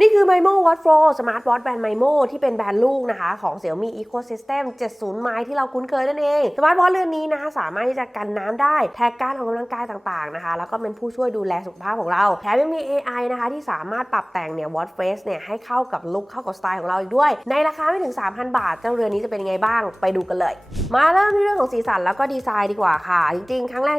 นี่ คือ MIMO Watch Pro Smart Watch แบรนด์ MIMO ที่เป็นแบรนด์ลูกนะคะของ Xiaomi Ecosystem 70 ไมล์ที่เราคุ้นเคยนั่นเอง Smart Watch เรือนนี้นะคะสามารถที่จะกันน้ำได้ แท็กการออกกำลังกายต่างๆนะคะ แล้วก็เป็นผู้ช่วยดูแลสุขภาพของเรา แถมยังมี AI นะคะที่สามารถปรับแต่งเนี่ย Watch Face เนี่ยให้เข้ากับลุคเข้ากับสไตล์ของเราอีกด้วย ในราคาไม่ถึง 3,000 บาท เจ้าเรือนนี้จะเป็นยังไงบ้างไปดูกันเลย มาเริ่มที่เรื่องของสีสันแล้วก็ดีไซน์ดีกว่าค่ะ จริงๆ ครั้งแรก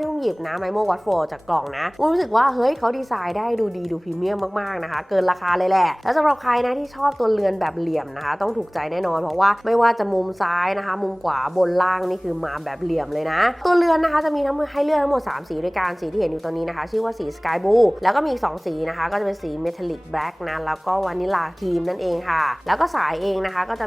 ที่อุ้มหยิบนะ MIMO Watch Pro จากกล่องนะอุ้มรู้สึกว่าเฮ้ยเขาดีไซน์ได้ดูดีดูพรีเมียมมากๆนะคะ เกินราคาเลยแหละแล้วสำหรับใครนะที่ชอบตัวเรือนแบบเหลี่ยมนะคะ ต้องถูกใจแน่นอนเพราะว่าไม่ว่าจะมุมซ้ายนะคะ มุมขวาบนล่างนี่คือมาแบบเหลี่ยมเลยนะ ตัวเรือนนะคะจะมีทั้งหมดให้เลือกทั้งหมด 3 สีด้วยกันสีที่เห็นอยู่ตอนนี้นะคะ ชื่อว่าสี Sky Blue แล้วก็มีอีก 2 สีนะคะ ก็จะเป็นสี Metallic Black นะแล้วก็วานิลาครีมนั่นเองค่ะ แล้วก็สายเองนะคะ ก็จะ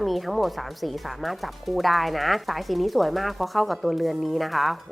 มีทั้งหมด 3 สีสามารถจับคู่ได้นะ สายสีนี้สวยมากเพราะเข้ากับตัวเรือนนี้นะคะโห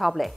ชอบเลย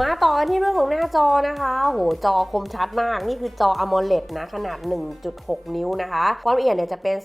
มาต่อนที่เรื่องของหน้าจอนะคะโหจอคมชัดมาก นี่คือจอ AMOLED นะ ขนาด 1.6 นิ้วนะคะ ความละเอียดเนี่ยจะเป็น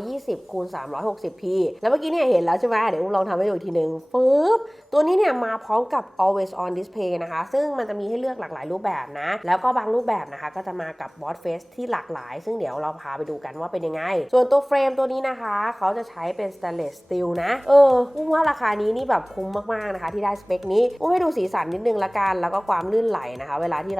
320คูณ 360p แล้วเมื่อกี้เนี่ยเห็นแล้วใช่ไหมเดี๋ยวอุ้มลองทำให้ดูอีกทีหนึ่งปึ๊บ ตัวนี้เนี่ยมาพร้อมกับ always on display นะคะ ซึ่งมันจะมีให้เลือกหลากหลายรูปแบบนะ แล้วก็บางรูปแบบนะคะ ก็จะมากับ watch face ที่หลากหลาย ซึ่งเดี๋ยวเราพาไปดูกันว่าเป็นยังไง ส่วนตัวเฟรมตัวนี้นะคะ เขาจะใช้เป็น stainless steel นะ เอออุ้มว่าราคานี้นี่แบบคุ้มมากๆนะคะ ที่ได้สเปคนี้อุ้มให้ดูสีสันนิดนึงละกันแล้วก็ความลื่นไหลนะคะ เวลาที่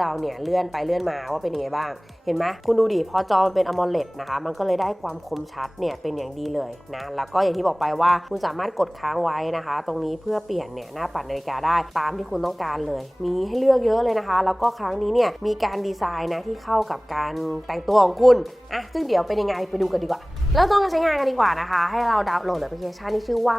เราเนี่ยเลื่อนไปเลื่อนมาว่าเป็นยังไงบ้าง เห็นไหมคุณดูดิพอจอมันเป็น AMOLED นะคะ มันก็เลยได้ความคมชัดเนี่ยเป็นอย่างดีเลยนะแล้วก็อย่างที่บอกไปว่าคุณสามารถกดค้างไว้นะคะ ตรงนี้เพื่อเปลี่ยนเนี่ยหน้าปัดนาฬิกาได้ตามที่คุณต้องการเลย มีให้เลือกเยอะเลยนะคะ แล้วก็ครั้งนี้เนี่ยมีการดีไซน์นะที่เข้ากับการแต่งตัวของคุณอะซึ่งเดี๋ยวเป็นยังไงไปดูกันดีกว่า แล้วต้องการใช้งานกันดีกว่านะคะ ให้เราดาวน์โหลดแอปพลิเคชันที่ชื่อว่า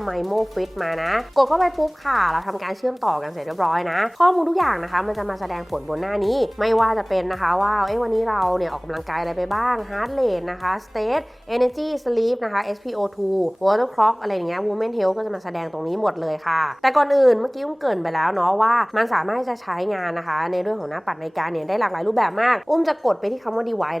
MIMO Fit มานะ กดเข้าไปปุ๊บค่ะ เราทำการเชื่อมต่อกันเสร็จเรียบร้อยนะ ข้อมูลทุกอย่างนะคะ มันจะมาแสดงผลบนหน้านี้ ไม่ว่าจะเป็นนะคะว่าเอ้วันนี้เราเนี่ยออกกำลังกายอะไรไปบ้าง heart rate นะคะ state energy sleep นะคะ SPO2 water clock อะไรอย่างเงี้ย women health ก็จะมาแสดงตรงนี้หมดเลยค่ะ แต่ก่อนอื่นเมื่อกี้อุ้มเกินไปแล้วเนาะว่ามันสามารถจะใช้งานนะคะ ในเรื่องของหน้าปัดนาฬิกาเนี่ยได้หลากหลายรูปแบบมาก อุ้มจะกดไปที่คำว่า device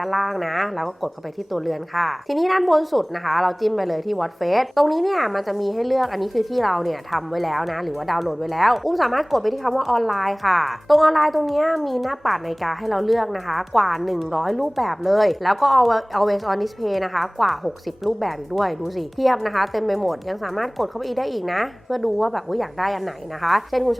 ด้านล่างนะแล้วก็กดเข้าไปที่ตัวเรือนค่ะ ทีนี้ด้านบนสุดนะคะ เราจิ้มไปเลยที่ What face ตรงนี้เนี่ยมันจะมีให้เลือกอันนี้คือที่เราเนี่ยทำไว้แล้วนะ หรือว่าดาวน์โหลดไว้แล้ว อุ้มสามารถกดไปที่คำว่าออนไลน์ค่ะ ตรงออนไลน์ตรงนี้มีหน้าปัดนาฬิกาให้เราเลือกนะคะ กว่า 100 รูปแบบเลย แล้วก็เอา always on display นะคะ กว่า 60 รูปแบบอีกด้วยดูสิเทียบนะคะ เต็มไปหมดยังสามารถกดเข้าไปอีกได้อีกนะ เพื่อดูว่าแบบว่าอยากได้อันไหนนะคะ เช่นคุณ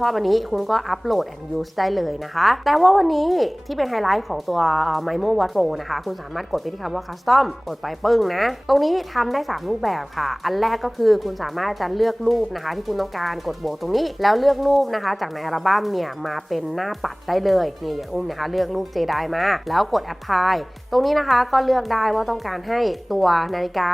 ชอบอันนี้คุณก็อัปโหลด and use ได้เลยนะคะ แต่ว่าวันนี้ที่เป็นไฮไลท์ของตัว MIMO Watch Pro นะคะ คุณสามารถกดไปที่คำว่า custom กดไปปึ้งนะตรงนี้ทำได้ 3 รูปแบบค่ะ อันแรกก็คือคุณสามารถจะเลือกรูปนะคะ ที่คุณต้องการกดบวกตรงนี้ แล้วเลือกรูปนะคะ จากในอัลบั้มเนี่ยมาเป็นหน้าปัดได้เลยนี่อย่างอุ้มนะคะ เลือกรูปเจไดมา แล้วกด apply ตรงนี้นะคะก็เลือกได้ว่าต้องการให้ตัวนาฬิกา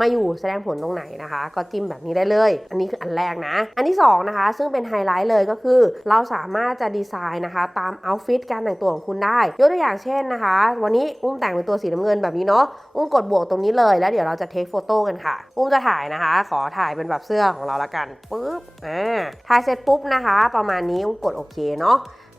มาอยู่แสดงผลตรงไหนนะคะ ก็จิ้มแบบนี้ได้เลย อันนี้คืออันแรกนะ อันที่สองนะคะ ซึ่งเป็นไฮไลท์เลยก็คือ เราสามารถจะดีไซน์นะคะ ตามเอาฟิตการแต่งตัวของคุณได้ ยกตัวอย่างเช่นนะคะ วันนี้อุ้มแต่งเป็นตัวสีน้ำเงินแบบนี้เนาะอุ้มกดบวกตรงนี้เลยแล้วเดี๋ยวเราจะเทคโฟโต้กันค่ะอุ้มจะถ่ายนะคะ ขอถ่ายเป็นแบบเสื้อของเราละกันปุ๊บอ่าถ่ายเสร็จปุ๊บนะคะ ประมาณนี้อุ้มกดโอเคเนาะ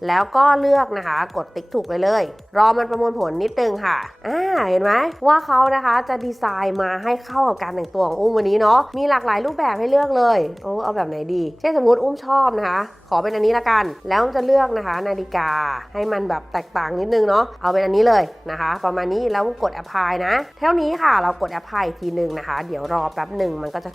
แล้วก็เลือกนะคะ กดติ๊กถูกไปเลย รอมันประมวลผลนิดนึงค่ะอ่าเห็นไหมว่าเขานะคะจะดีไซน์มาให้เข้ากับการแต่งตัวของอุ้มวันนี้เนาะมีหลากหลายรูปแบบให้เลือกเลยโอ้เอาแบบไหนดี เช่นสมมติอุ้มชอบนะคะ ขอเป็นอันนี้ละกัน แล้วจะเลือกนะคะ นาฬิกาให้มันแบบแตกต่างนิดนึงเนาะเอาเป็นอันนี้เลยนะคะ ประมาณนี้แล้วอุ้มกด apply นะเท่านี้ค่ะเรากด apply อีกทีหนึ่งนะคะ เดี๋ยวรอแป๊บหนึ่งมันก็จะ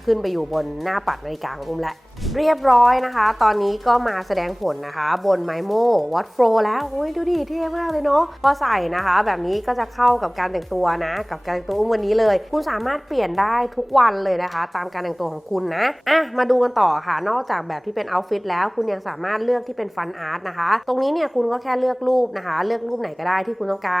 ขึ้นไปอยู่บนหน้าปัดนาฬิกาของอุ้มแล้วเรียบร้อยนะคะ ตอนนี้ก็มาแสดงผลนะคะ บน MIMO Watch Pro แล้วโอ้ยดูดิเท่มากเลยเนาะพอใส่นะคะ แบบนี้ก็จะเข้ากับการแต่งตัวนะ กับการแต่งตัวอุ้มวันนี้เลย คุณสามารถเปลี่ยนได้ทุกวันเลยนะคะ ตามการแต่งตัวของคุณนะอะมาดูกันต่อค่ะ นอกจากแบบที่เป็นเอาฟิตแล้ว คุณยังสามารถเลือกที่เป็นฟันอาร์ตนะคะ ตรงนี้เนี่ยคุณก็แค่เลือกรูปนะคะ เลือกรูปไหนก็ได้ที่คุณต้องกา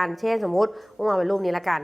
ร เช่นสมมติอุ้มเอาเป็นรูปนี้ละกัน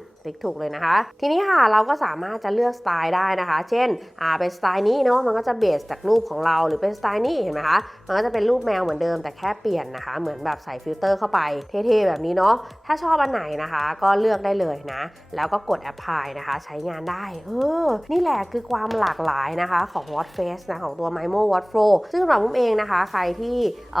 ติ๊กถูกเลยนะคะ ทีนี้ค่ะเราก็สามารถจะเลือกสไตล์ได้นะคะ เช่นอ่าเป็นสไตล์นี้เนาะมันก็จะเบสจากรูปของเราหรือเป็นสไตล์นี้เห็นไหมคะมันก็จะเป็นรูปแมวเหมือนเดิมแต่แค่เปลี่ยนนะคะ เหมือนแบบใส่ฟิลเตอร์เข้าไปเท่ๆแบบนี้เนาะถ้าชอบอันไหนนะคะ ก็เลือกได้เลยนะ แล้วก็กด apply นะคะ ใช้งานได้เออนี่แหละคือความหลากหลายนะคะของ w a t Face นะของตัว MIMO Watch Pro ซึ่งสำหรับผมเองนะคะ ใครที่อ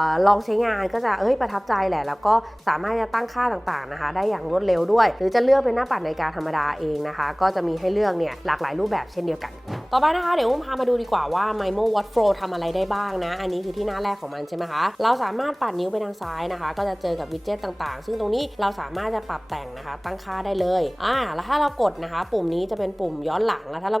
อลองใช้งานก็จะเอ้ยประทับใจแหละ แล้วก็สามารถจะตั้งค่าต่างๆนะคะ ได้อย่างรวดเร็วด้วย หรือจะเลือกเป็นหน้าปัดนาฬิกาธรรมดาเองนะคะ ก็จะมีให้เลือกเนี่ยหลากหลายรูปแบบเช่นเดียวกันต่อไปนะคะเดี๋ยวอุ้มพามาดูดีกว่าว่า MIMO Watch Flow ทำอะไรได้บ้างนะ อันนี้คือที่หน้าแรกของมันใช่ไหมคะ เราสามารถปัดนิ้วไปทางซ้ายนะคะ ก็จะเจอกับวิดเจ็ตต่างๆ ซึ่งตรงนี้เราสามารถจะปรับแต่งนะคะ ตั้งค่าได้เลยอ่าแล้วถ้าเรากดนะคะ ปุ่มนี้จะเป็นปุ่มย้อนหลัง แล้วถ้าเรา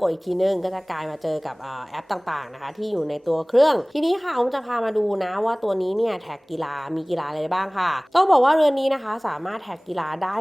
กดอีกทีนึงก็จะกลายมาเจอกับอแอปต่างๆนะคะ ที่อยู่ในตัวเครื่อง ทีนี้ค่ะอุ้มจะพามาดูนะว่าตัวนี้เนี่ยแท็กกีฬามีกีฬาอะไรบ้างค่ะต้องบอกว่าเรือนนี้นะคะ สามารถแท็กกีฬาได้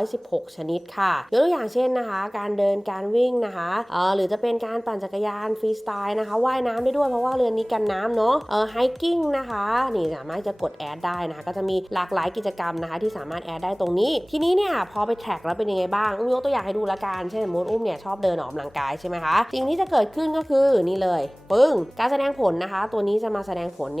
116 ชนิดค่ะยกตัวอย่างเช่นนะคะ การเดินการวิ่งนะคะเอ่อหรือจะเป็นการปั่นจักรยานฟรีสไตล์นะคะว่ายน้ำได้ด้วยเพราะว่าเรือนนี้กันน้ำเนาะเออไฮกิ้งนะคะนี่สามารถจะกดแอดได้นะคะก็จะมีหลากหลายกิจกรรมนะคะ ที่สามารถแอดได้ตรงนี้ ทีนี้เนี่ยพอไปแท็กแล้วเป็นยังไงบ้างอุ้มยกตัวอย่างให้ดูละกันเช่นสมมติอุ้มเนี่ยชอบเดินออกกำลังกายใช่ไหมคะสิ่งที่จะเกิดขึ้นก็คือนี่เลยปึ้งการแสดงผลนะคะ ตัวนี้จะมาแสดงผลเ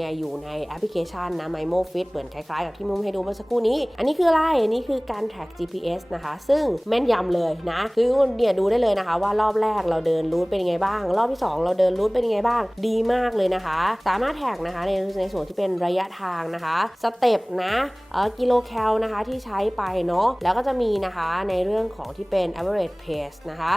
นี่ยอยู่ในแอปพลิเคชันนะ MIMO Fit เหมือนคล้ายๆกับที่มุมให้ดูเมื่อสักครู่นี้ อันนี้คืออะไรอันนี้คือการ track GPS นะคะ ซึ่งแม่นยำเลยนะคือเนี่ยดูได้เลยนะคะว่ารอบแรกเราเดินรูทเป็นยังไงังไงบ้าง รอบที่ 2 เราเดินรูทเป็นยังไงบ้าง ดีมากเลยนะคะ สามารถแท็กนะคะในในส่วนที่เป็นระยะทางนะคะสเต็ปนะเออกิโลแคลนะคะที่ใช้ไปเนาะแล้วก็จะมีนะคะในเรื่องของที่เป็น average pace นะคะ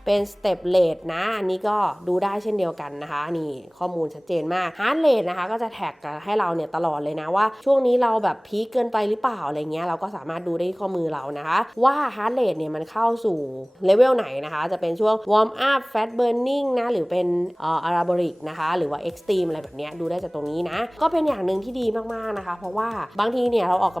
เป็น step rate นะอันนี้ก็ดูได้เช่นเดียวกันนะคะ นี่ข้อมูลชัดเจนมาก heart rate นะคะก็จะแท็กให้เราเนี่ยตลอดเลยนะว่า ช่วงนี้เราแบบพีคเกินไปหรือเปล่าอะไรเงี้ยเราก็สามารถดูได้ที่ข้อมือเรานะคะ ว่า heart rate เนี่ยมันเข้าสู่เลเวลไหนนะคะ จะเป็นช่วง warm up fat burning นะหรือเป็นอ่อ anabolic นะคะหรือว่า extreme อะไรแบบนี้ดูได้จากตรงนี้นะ ก็เป็นอย่างหนึ่งที่ดีมากๆนะคะ เพราะว่าบางทีเนี่ยเราออกก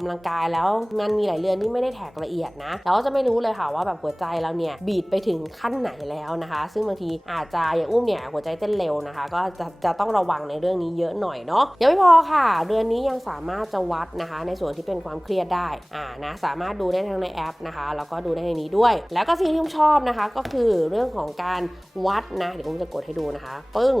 ำลังกายแล้วมันมีหลายเรือนที่ไม่ได้แท็กละเอียดนะเราก็จะไม่รู้เลยค่ะว่าแบบหัวใจเราเนี่ยบีดไปถึงขั้นไหนแล้วนะคะ ซึ่งบางทีอาจจะอย่างอุ้มเนี่ยหัวใจเต้นเร็วนะคะ ก็จะจะต้องระวังในเรื่องนี้เยอะหน่อยเนาะยังไม่พอค่ะ เดือนนี้ยังสามารถจะวัดนะคะ ในส่วนที่เป็นความเครียดได้อ่านะสามารถดูได้ทั้งในแอปนะคะแล้วก็ดูได้ในนี้ด้วย แล้วก็สิ่งที่อุ้มชอบนะคะก็คือเรื่องของการวัดนะ เดี๋ยวอุ้มจะกดให้ดูนะคะ ปึ้ง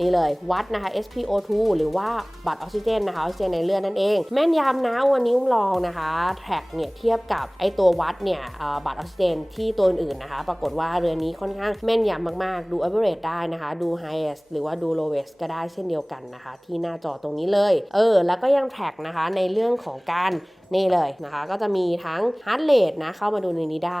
นี่เลยวัดนะคะ SpO2 หรือว่าบัตรออกซิเจนนะคะออกซิเจนในเลือดนั่นเอง แม่นยำนะวันนี้อุ้มลองนะคะแท็กเนี่ยเทียบกับไอตัววัดเนี่ยบัตรออกซิเจนที่ตัวอื่นๆนะคะ ปรากฏว่าเรือนนี้ค่อนข้างแม่นยำมากๆ ดู average ได้นะคะ ดู highest หรือว่าดู lowest ก็ได้เช่นเดียวกันนะคะ ที่หน้าจอตรงนี้เลย เออ แล้วก็ยังแท็กนะคะในเรื่องของการ นี่เลยนะคะ ก็จะมีทั้งฮาร์ดเรทนะเข้ามาดูในนี้ได้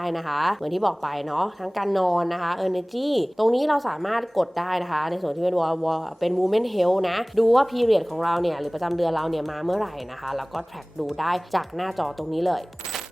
นะคะ เหมือนที่บอกไปเนาะทั้งการนอนนะคะ energy ตรงนี้เราสามารถกดได้นะคะ ในส่วนที่เป็นวอลเป็น movement health นะ ดูว่า period ของเราเนี่ยหรือประจำเดือนเราเนี่ยมาเมื่อไหร่นะคะ แล้วก็ track ดูได้จากหน้าจอตรงนี้เลย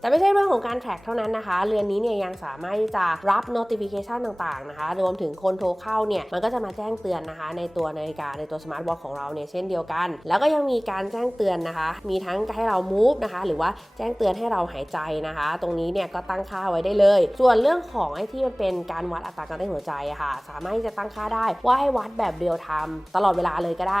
แต่ไม่ใช่เรื่องของการ track เท่านั้นนะคะ เรือนนี้เนี่ยยังสามารถที่จะรับ notification ต่างๆนะคะ รวมถึงคนโทรเข้าเนี่ยมันก็จะมาแจ้งเตือนนะคะ ในตัวนาฬิกาในตัวสมาร์ทวอทของเราเนี่ยเช่นเดียวกัน แล้วก็ยังมีการแจ้งเตือนนะคะ มีทั้งให้เรา move นะคะ หรือว่าแจ้งเตือนให้เราหายใจนะคะ ตรงนี้เนี่ยก็ตั้งค่าไว้ได้เลย ส่วนเรื่องของไอ้ที่มันเป็นการวัดอัตราการเต้นหัวใจอะค่ะ สามารถที่จะตั้งค่าได้ว่าให้วัดแบบเรียลไทม์ตลอดเวลาเลยก็ได้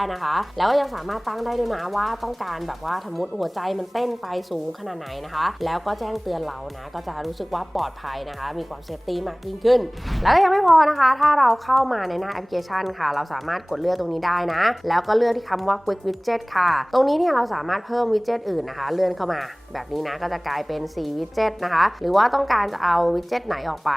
นะคะ แล้วก็ยังสามารถตั้งได้ด้วยนะว่าต้องการแบบว่าสมมติหัวใจมันเต้นไปสูงขนาดไหนนะคะ แล้วก็แจ้งเตือนเรานะ ก็จะรู้สึกว่าปลอดภัยนะคะ มีความเซฟตี้มากยิ่งขึ้น แล้วก็ยังไม่พอนะคะ ถ้าเราเข้ามาในหน้าแอปพลิเคชันค่ะ เราสามารถกดเลือกตรงนี้ได้นะ แล้วก็เลือกที่คำว่า Quick Widget ค่ะ ตรงนี้เนี่ยเราสามารถเพิ่มวิดเจ็ตอื่นนะคะ เลื่อนเข้ามา แบบนี้นะก็จะกลายเป็น4วิดเจ็ตนะคะ หรือว่าต้องการจะเอาวิดเจ็ตไหนออกไป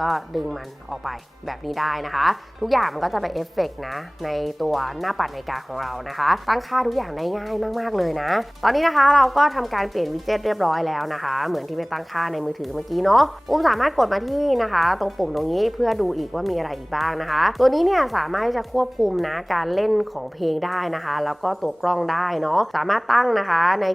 ก็ดึงมันออกไปแบบนี้ได้นะคะ ทุกอย่างมันก็จะไปเอฟเฟกต์นะในตัวหน้าปัดนาฬิกาของเรานะคะ ตั้งค่าทุกอย่างได้ง่ายมาก ๆ เลยนะ ตอนนี้นะคะเราก็ทำการเปลี่ยนวิดเจ็ตเรียบร้อยแล้วนะคะเหมือนที่ไปตั้งค่าในมือถือเมื่อกี้เนาะอุ้มสามารถกดมาที่นะคะ ตรงปุ่มตรงนี้เพื่อดูอีกว่ามีอะไรอีกบ้างนะคะ ตัวนี้เนี่ยสามารถที่จะควบคุมนะการเล่นของเพลงได้นะคะ แล้วก็ตัวกล้องได้เนาะสามารถตั้งนะคะใน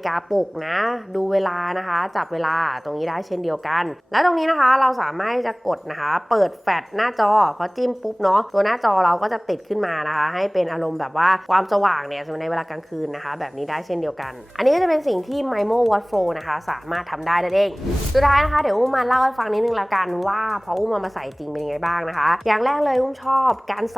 กาปลุกนะ ดูเวลานะคะ จับเวลาตรงนี้ได้เช่นเดียวกัน แล้วตรงนี้นะคะเราสามารถจะกดนะคะ เปิดแฟลชหน้าจอพอจิ้มปุ๊บเนาะตัวหน้าจอเราก็จะติดขึ้นมานะคะ ให้เป็นอารมณ์แบบว่าความสว่างเนี่ยในเวลากลางคืนนะคะ แบบนี้ได้เช่นเดียวกัน อันนี้ก็จะเป็นสิ่งที่ MIMO Watch Flow นะคะ สามารถทำได้นั่นเอง สุดท้ายนะคะเดี๋ยวอุ้มมาเล่าให้ฟังนิดนึงละกันว่าพออุ้มเอามาใส่จริงเป็นยังไงบ้างนะคะ อย่างแรกเลยอุ้มชอบการใ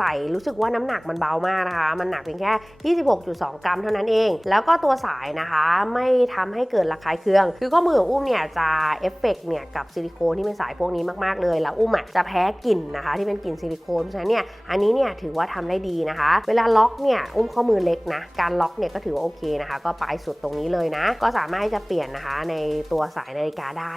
ส่รู้สึกว่าน้ำหนักมันเบามากนะคะ มันหนักเพียงแค่ 26.2 กรัมเท่านั้นเอง แล้วก็ตัวสายนะคะไม่ทำให้เกิดระคายเคือง คือข้อมือของอุ้มเนี่ยจะเอฟเฟกต์เนี่ยกับซิลิโคนที่เป็นสายพวกนี้มากๆเลยแล้วอุ้มอะจะแพ้กลิ่นนะคะ ที่เป็นกลิ่นซิลิโคนเพราะฉะนั้นเนี่ยอันนี้เนี่ยถือว่าทำได้ดีนะคะ เวลาล็อกเนี่ยอุ้มข้อมือเล็กนะการล็อกเนี่ยก็ถือว่าโอเคนะคะ ก็ปลายสุดตรงนี้เลยนะ ก็สามารถจะเปลี่ยนนะคะในตัวสายนนาฬิกาได้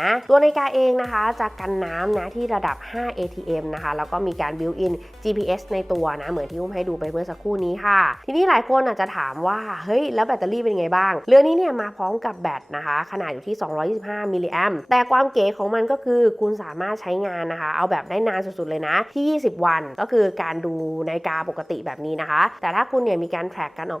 นะ ตัวนาฬิกาเองนะคะจะกันน้ำนะที่ระดับ 5 ATM นะคะแล้วก็มีการ built in GPS ในตัวนะเหมือนที่อุ้มให้ดูไปเมื่อสักครู่นี้ค่ะ ทีนี้หลายคนอาจจะถามว่าเฮ้ยแล้วแบตเตอรี่เป็นยังไงบ้าง เรือนี้เนี่ยมาพร้อมกับแบตนะคะ ขนาดอยู่ที่ 225 มิลลิแอมแต่ความเก๋ของมันก็คือคุณสามารถใช้งานนะคะ เอาแบบได้นานสุดๆเลยนะ ที่ 20 วันก็คือการดูนาฬิกาปกติแบบนี้นะคะ แต่ถ้าคุณเนี่ยมีการ track การออก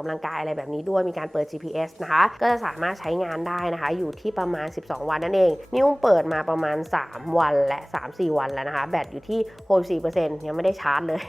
กำลังกายอะไรแบบนี้ด้วยมีการเปิด GPS นะคะ ก็จะสามารถใช้งานได้นะคะ อยู่ที่ประมาณ 12 วันนั่นเอง นี่อุ้มเปิดมาประมาณ 3 วันและ 3-4 วันแล้วนะคะ แบตอยู่ที่ 64%ยังไม่ได้ชาร์จเลย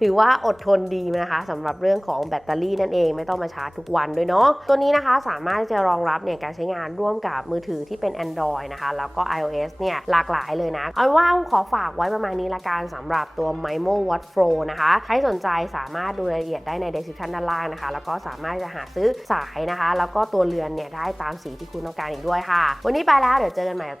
ถือว่าอดทนดีนะคะสำหรับเรื่องของแบตเตอรี่นั่นเองไม่ต้องมาชาร์จทุกวันด้วยเนาะตัวนี้นะคะสามารถที่จะรองรับเนี่ยการใช้งานร่วมกับมือถือที่เป็น Android นะคะ แล้วก็ iOS เนี่ยหลากหลายเลยนะ เอาเป็นว่าขอฝากไว้ประมาณนี้ละกันสำหรับตัว Mimo Watch Pro นะคะ ใครสนใจสามารถดูรายละเอียดได้ใน description ด้านล่างนะคะ แล้วก็สามารถจะหาซื้อสายนะคะ แล้วก็ตัวเรือนเนี่ยได้ตามสีที่คุณต้องการอีกด้วยค่ะ วันนี้ไปแล้วเดี๋ยวเจอกันใหม่โอ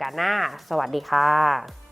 กาสหน้า สวัสดีค่ะ